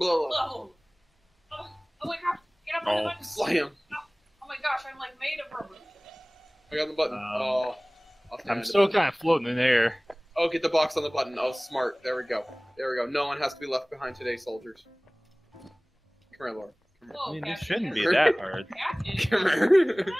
Blow. Whoa. Oh, oh my gosh. Get up on the Oh. button. Slam. Oh my gosh, I'm like made of rubber. I got the button. Um, oh. I'll I'm still kind of floating in the air. Oh, get the box on the button. Oh, smart. There we go. There we go. No one has to be left behind today, soldiers. Come here, Laura. Whoa, I mean, this shouldn't be that hard. Come here.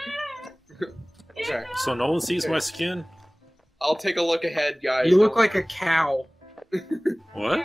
Okay. So no one sees my skin? I'll take a look ahead, guys. You look like a cow. What?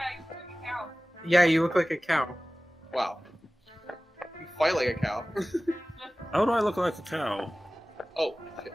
Yeah, you're a cow. Yeah, you look like a cow. Wow. You fight like a cow. How do I look like a cow? oh, shit.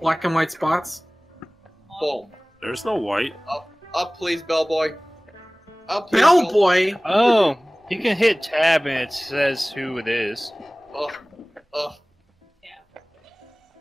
Black and white spots. Boom. There's no white. Up, up, please, bellboy. Up, please, Bellboy. Oh, you can hit tab and it says who it is. Ugh. Ugh.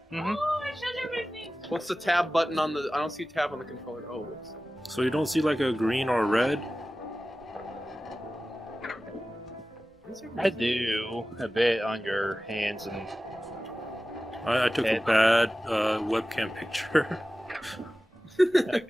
hmm Oh, it shows everything. What's the tab button on the? I don't see tab on the controller. Oh, whoops. So you don't see like a green or a red? I do a bit on your hands and I, I took a bad uh, webcam picture.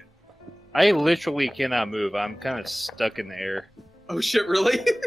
I literally cannot move. I'm kind of stuck in the air. Oh shit! Really?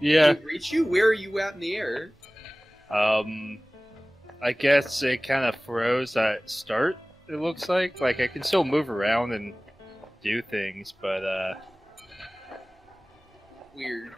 Yeah. Did it reach you? Where are you at in the air? Um, I guess it kind of froze at start. It looks like like I can still move around and do things, but uh, Weird.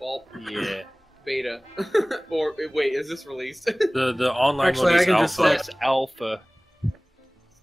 Well, yeah, beta. or wait, is this released? The the online Actually, one I is can just, alpha. like- that's alpha.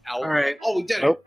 All right. Oh, we did it. Nope.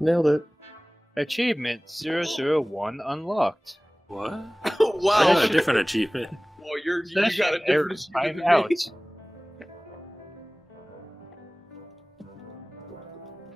Nailed it. Achievement 001 unlocked. What? I wow. got a different achievement. Well, you're you Session got a error. different Time achievement out. than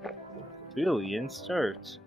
me. Billion start.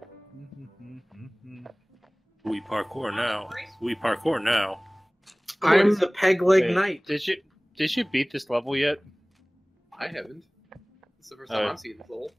We parkour now. We parkour now. I'm the peg leg Wait, knight. Did you did you beat this level yet? I haven't. It's the first time Oh. I'm seeing this level.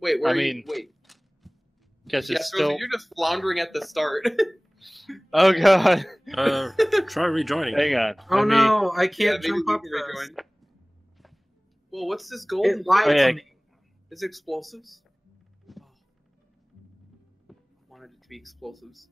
Wait, where I are you? mean, Wait. Because Yeah, it's Frozen, still. you're just floundering at the start. Oh god! Uh, try rejoining. Hang on. Oh Let me- no, I can't maybe jump we up can rejoin. Well, what's this golden? It lied Oh, yeah. to me. Is it explosives? Oh. I wanted it to be explosives.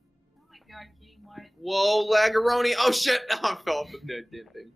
Oh my god, King White. Whoa, Lagaroni! Oh shit! I fell off the damn thing.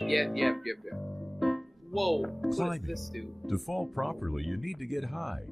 Yeah, yeah, yeah, yeah, yeah. Whoa, what does this do? To fall properly, you need to get high.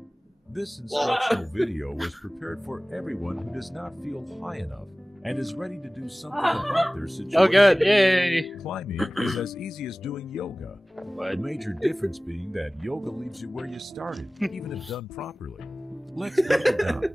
This instructional video was prepared for everyone who does not feel high enough and is ready to do something about their oh, situation. Oh good. Yay! Climbing is as easy as doing yoga. The major difference being that yoga leaves you where you started, even if done properly. Let's break it down.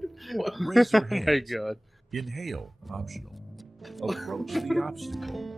Raise your Oh my god! Inhale, optional. Approach the obstacle.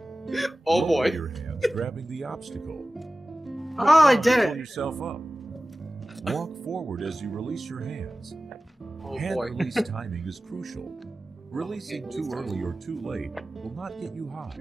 Oh Lower boy. your hands, grabbing the obstacle. Oh, I did it. Pull it. yourself up. Walk forward as you release your hands. Oh Hand boy. release timing is crucial. Releasing too early or too late will not get you high,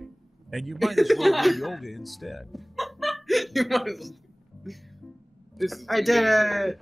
and you might as well do yoga instead. you might as well. This is I did amazing. it.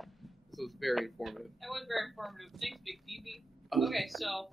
This was very informative. That was very informative. Thanks, Big TV. Oh. Okay, so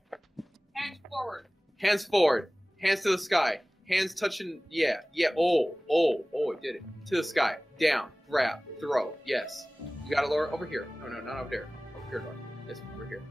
hands forward. Hands forward. Hands to the sky. Hands touching. Yeah, yeah. Oh, oh, oh, it did it. To the sky. Down. Grab. Throw. Yes. You got it, Laura? Over here. No, no, not over there. Over here, Laura. This one, over here.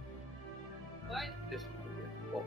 What? This one, over here. Whoa.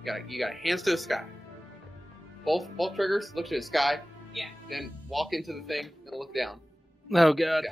You got it. You got. Hands to the sky. Both both triggers. Look to the sky. Yeah. Then walk into the thing and look down. Oh god!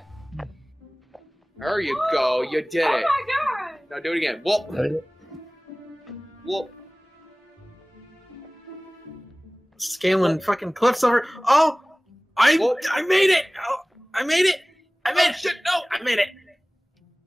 There you go. You did oh it. Oh my god! Now do it again. Whoop. Whoop. Scaling fucking cliffs over. Oh, I Whoa. I made it. Oh, I made it. I made Oh it. shit! No. I made it.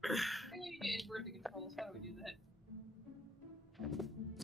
I need to invert the controls. How do we do that?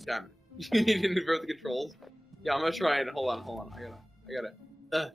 Damn. You need to invert the controls. Yeah, I'm gonna try and hold on, hold on. I gotta, I gotta. Uh,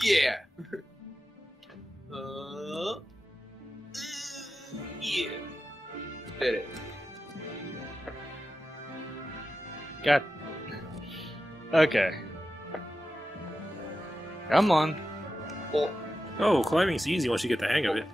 yeah. uh, yeah. Did it. God. Okay. Come on. Well, Oh, climbing's easy once you get the hang of it.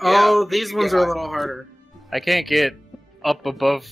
Oh, Yeah, these ones are a little harder. I can't get up above.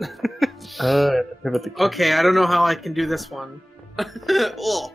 Uh, the Okay, I don't know how I can do this one. oh,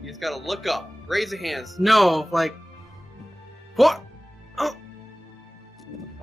you just gotta look up. Raise your hands. No, like what? Hold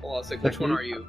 on a sec. Which one are you?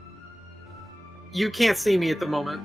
You can't see me at the moment.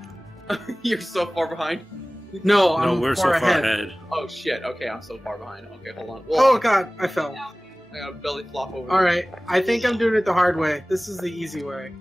You're so far behind. No, no, I'm we're so far far ahead. ahead. Oh shit. Okay, I'm so far behind. Okay, hold on. Oh god, I fell. I got a belly flop over. All right, I think I'm doing it the hard way. This is the easy way.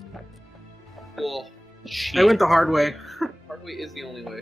Whoa. I went the hard way. Hard way is the only way.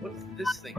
What's this thing?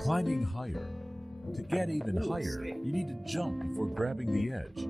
Climbing higher. To get even Ooh, higher, sweet. you need to jump before grabbing the edge.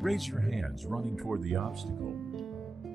Raise your hands running toward the obstacle.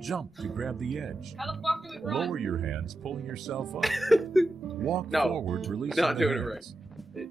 Jump to grab the edge. How the fuck do we run? Lower your hands, pulling yourself up. Walk No. forward, releasing Not the doing it hands.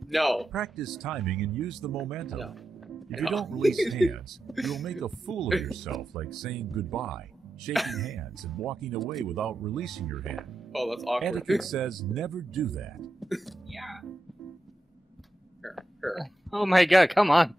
No. Practice timing and use the momentum. No. If you don't release hands, you'll make a fool of yourself, like saying goodbye, shaking hands, and walking away without releasing your hand. Oh, that's awkward. Etiquette says never do that. Yeah. Here, here. Oh my god, come on.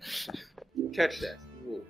Catch that. Ooh.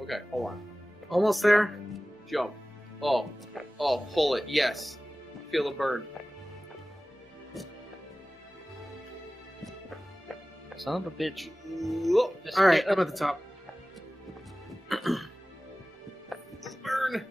Okay, hold on. Almost there. Jump. Oh. Oh, pull it. Yes. Feel a burn. Son of a bitch. All right, I'm at the top. burn.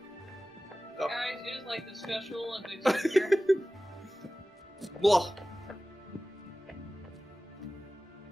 Oh. Guys, it is like the Special Olympics here. Blah.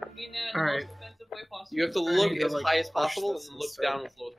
I mean that All most right. way possible. You have to look need to, as like, high as possible and look down as low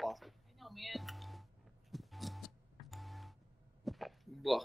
Blah. Are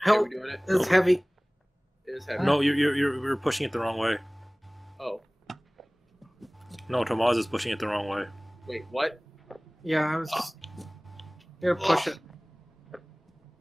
Help! we doing it? It's heavy. It is heavy. No, you're, you're you're you're pushing it the wrong way. Oh. No, Tomaz is pushing it the wrong way. Wait, what? Yeah, I was just gonna push Oh. it.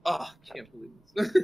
Oh, can't believe this.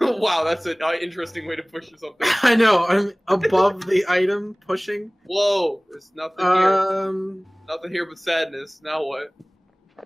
wow, that's an uh, interesting way to push something. I know. I'm above the item pushing. Whoa, there's nothing here. Um. Nothing here but sadness. Now what?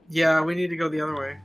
Yeah, we need to go the other way.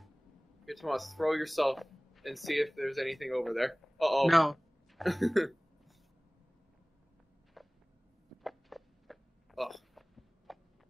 Here, Tomas, throw yourself and see if there's anything over there. Uh oh. No. oh.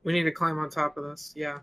We need to climb on top of this. Yeah.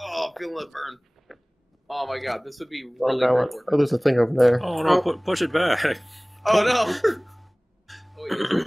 Oh, feeling it burn. Oh my god, this would be Oh, really now great work. oh, there's a thing over there. Oh no, Oh. pu- push it back. Oh no! oh, wait, is over where?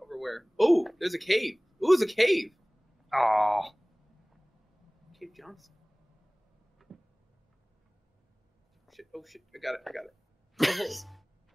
Over where? Oh, there's a cave. Ooh, it's a cave. Aw. Cave Johnson. Shit! Oh shit! I got it! I got it.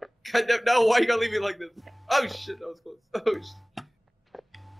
Oh. God damn! No! Why you gotta leave me like this? Oh shit! That was close. Oh shit!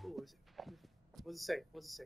Ooh, what is it? What does it say? What does it say?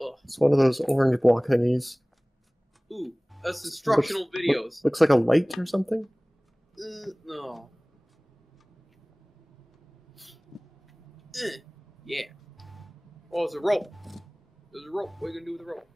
Ugh. It's one of those orange block thingies. Ooh, that's instructional videos. Looks like a light or something. Uh, no. Eh, yeah. Oh, it's a rope. There's a rope. What are you gonna do with the rope?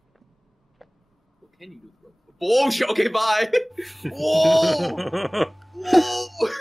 What can you do with the rope? Oh, shit. Okay, bye. Whoa! Whoa!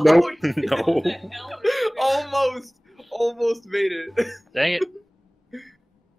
Nope. Oh, no. What the hell are you doing? almost, almost made it. Dang it.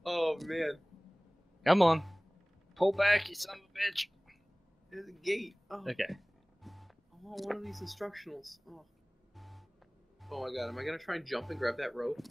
Oh man, Come on. Pull back, you son of a bitch. there's a gate. Oh, Okay. oh, one of these instructionals. Oh. Oh my god, am I gonna try and jump and grab that rope?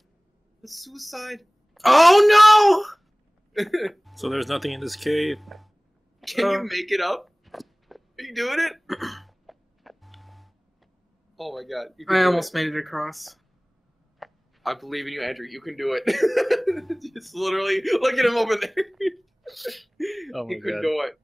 That's suicide. Oh no! so there's nothing in this cave. Can you Uh. make it up? Are you doing it? Oh my god. You I almost it. made it across. I believe in you, Andrew. You can do it. Just literally look at him over there. Oh my he could God. do it.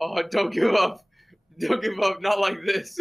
Oh, don't give up. Don't give up. Not like this.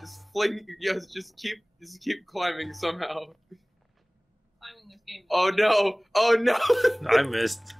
just fling. Yes, just keep. Just keep climbing somehow. Climbing this game. Oh no. Oh no. I missed.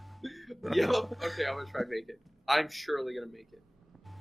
yep. Okay, I'm gonna try and make it. I'm surely gonna make it.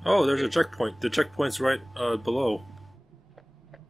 Oh, there's a checkpoint. The checkpoint's right uh, below.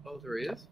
Oh, there he is.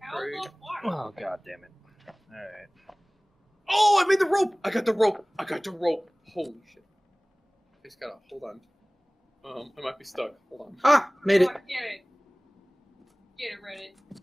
How Sorry. the fuck? Oh god damn it. Alright. Oh, I made the rope. I got the rope. I got the rope. Holy shit. I just gotta hold on. Um, I might be stuck. Hold on. Ah, made it. Fuck, Get it. Get it, Reddit.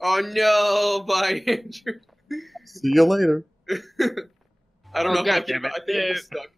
Oh no, bye, Andrew. See you later. I don't Oh, know if I damn it. I think I'm stuck.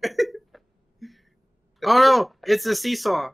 Oh no! It's a seesaw.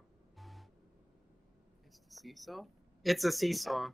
It's the seesaw. It's a seesaw.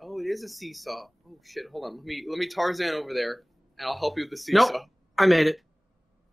Oh, it is a seesaw. Oh shit! Hold on. Let me let me Tarzan over there, and I'll help you with the seesaw. Nope. I made it.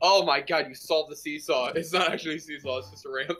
Oh my god, you solved the seesaw. It's not actually a seesaw. It's just a ramp.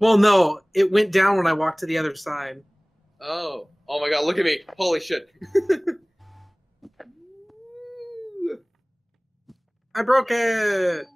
Well, no, it went down when I walked to the other side. Oh. Oh my god, look at me. Holy shit. I broke it.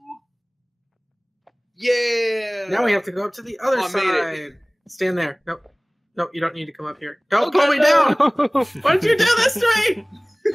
yeah. Now we have to go up to the other Oh, I made it. side. Stand there. Nope. Nope, you don't need to come up here. Don't Okay. pull me down! Why did you do this to me?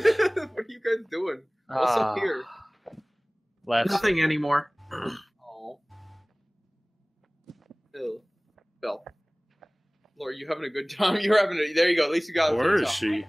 what are you guys doing? What's Ah. up here? Last Nothing anymore. Oh. Ew. Bell. Laura, you having a good time? You're having a. There you go. At least you got. a Where good is she?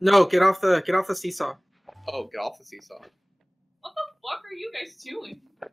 No, get off the get off the seesaw. Oh, get off the seesaw. What the fuck are you guys doing? How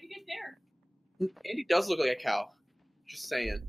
do you get there? Andy does look like a cow. Just saying.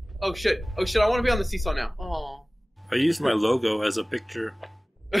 oh shit. Oh shit. I want to be on the seesaw now. Oh. I used my logo as a picture.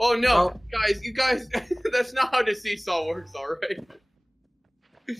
oh no, Oh. guys, you guys, that's not how the seesaw works, all right?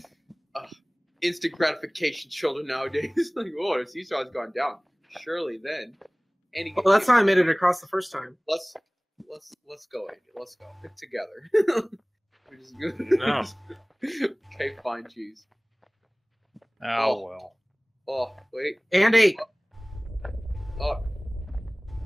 Ugh, instant gratification, children nowadays. like, oh, the seesaw's gone down. Surely then, Andy. Well, that's how I made it across the first time. Let's let's let's go, Andy. Let's go together. We're just good. No. okay, fine, jeez. Oh, oh well. Oh wait. Andy, oh. oh.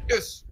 Yes.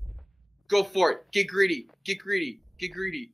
Go for it. Get greedy. Get greedy. Get greedy.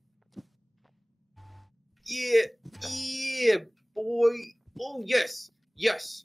Yeah. Yeah, boy. Oh yes. Yes.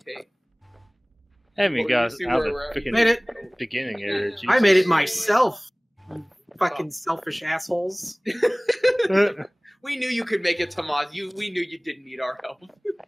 Okay. Hey, we Oh, got you see out where of we're at? the freaking made it. beginning area. I made it myself. You Fucking selfish assholes. We knew you could make it, Tomas. You we knew you didn't need our help.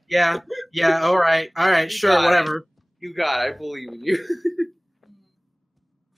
Yeah, yeah, all right, all right, You sure, got it. whatever. You got it. I believe in you.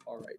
Alright.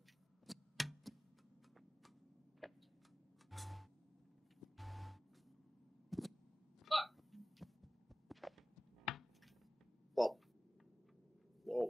Well. Whoa.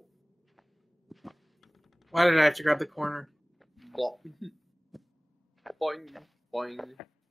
Why did I have to grab the corner? Blah. boing, boing,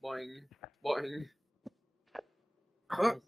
boing, boing. Oh,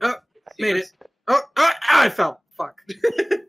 oh, made it. Oh, oh, oh I fell. Fuck. Isn't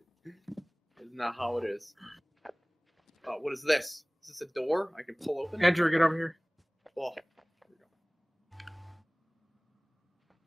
that how it is? Oh, what is this? Is this a door I can pull open? Andrew, get over here. Oh, here we go.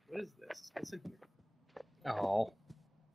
What is this? What's in here? Oh.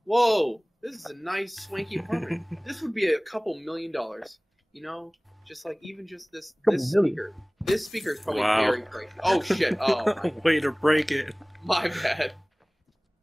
Whoa! This is a nice, swanky apartment. this would be a couple million dollars. You know, just like even just this Couple this million. speaker. This speaker is probably Wow. very great. Oh shit! Oh my, Way to break it. my bad.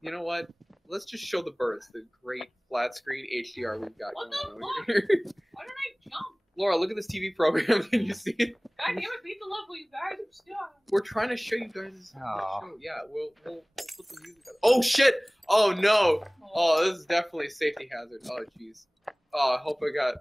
You know what? Let's just show the birds the great flat screen HDR we've got What going the on here. Why did I jump? Laura, look at this TV program. Can you see it? God damn it, beat the level, you guys. I'm still. We're trying to show you guys this Aw. show. Yeah, we'll, we'll, we'll put the music on. Oh shit! Oh no! Oh, this is definitely a safety hazard. Oh jeez. Oh, I hope I got,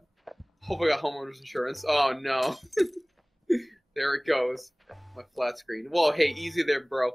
hope I got homeowners insurance. Oh no. there it goes. My flat screen. Whoa, hey, easy there, bro.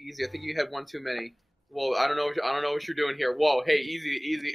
Easy. I think you had one too many. Whoa, I don't know. What I don't know what you're doing here. Whoa, hey, easy, easy.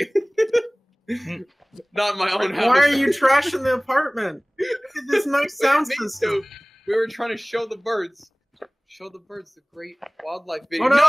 Not my own house. Why are you trashing the apartment? This nice sound system. We were trying to show the birds. Show the birds the great wildlife video. Oh no! no,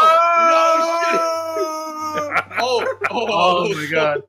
no shit. Oh, oh, Oh my oh. god.